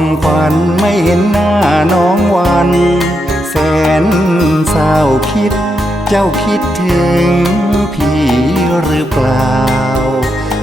มขวัญไม่เห็นหน้าน้องวัน แสนเศร้าคิด เจ้าคิดถึงพี่หรือเปล่า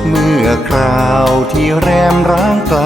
เมื่อคราวที่แรมร้างไกล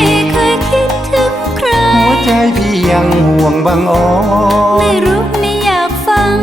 ไม่เคยคิดถึงใคร หัวใจพี่ยังห่วงบางอ้อไม่รู้ไม่อยากฟัง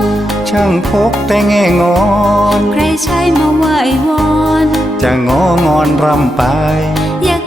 ช่างพกแต่แง่งอน ใครใช้มาไหว้วอน จะงองอนรำไปอย่าคิ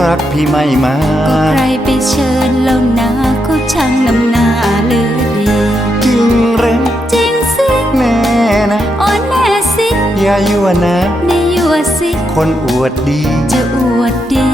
รักพี่ไม่มาก็ใครไปเชิญแล้วนะก็ช่างนำหน้าเลือดีจริงหรือจริงสิแน่นะอ่อนแน่สิอย่ายั่วนะในยั่วสิ คนอวดดี จะอวดดี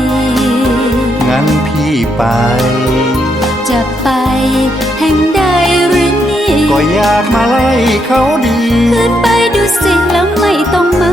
งั้นพี่ไป จะไปแห่งใดหรือนี่ ก็อยากมาไล่เขาดีขึ้นไปดูสิแล้วไม่ต้องมา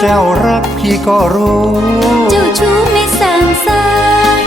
เจ้ารักพี่ก็รู้ เจ้าชู้ไม่สั่งสา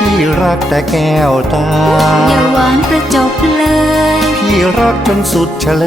พี่รักแต่แก้วตา อย่าหวานประจบเลย พี่รักจนสุดเฉล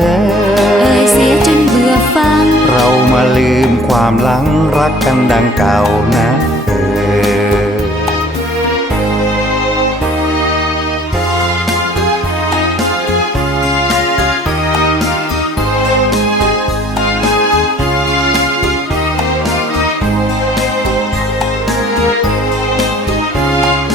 เอ่ยยเสียจนเบื่อฟัง เรามาลืมความหลังรักกันดังเก่านะ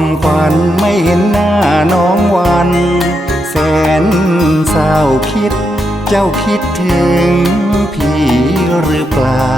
มขวัญไม่เห็นหน้าน้องวัน แสนเศร้าคิด เจ้าคิดถึงพี่หรือเปล่า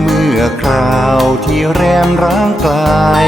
เมื่อคราวที่แรมร้างไกล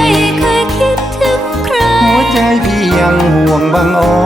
ไม่เคยคิดถึงใคร หัวใจพี่ยังห่วงบางอ้อ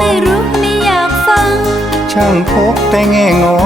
ไม่รู้ไม่อยากฟัง ช่างพกแต่แง่งอ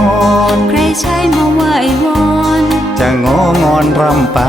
น ใครใช้มาไหว้วอน จะงองอนรำไป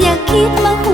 อย่าคิดมาห่วงใยไม่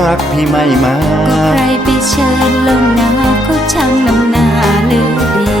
รักพี่ไม่มาก็ใครไปเชิญแล้วนะก็ช่างนำหน้าเลือดี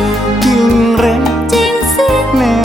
จริงหรือจริงสิแน่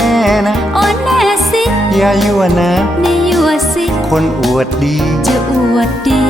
นะอ่อนแน่สิอย่ายั่วนะในยั่วสิ คนอวดดี จะอวดดี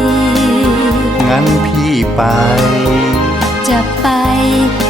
งั้นพี่ไป จะไป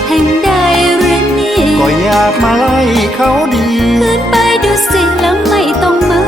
แห่งใดหรือนี่ก็อยากมาไล่เขาดีขึ้นไปดูสิแล้วไม่ต้องมา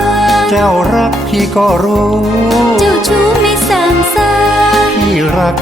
เจ้ารักพี่ก็รู้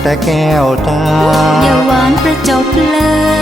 แต่แก้วตา อย่าหวานประจบเล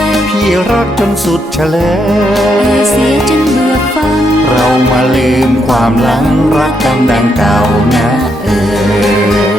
ย พี่รักจนสุดเฉลเอ่ยยเสียจนเบื่อฟัง เรามาลืมความหลังรักกันดังเก่านะเออ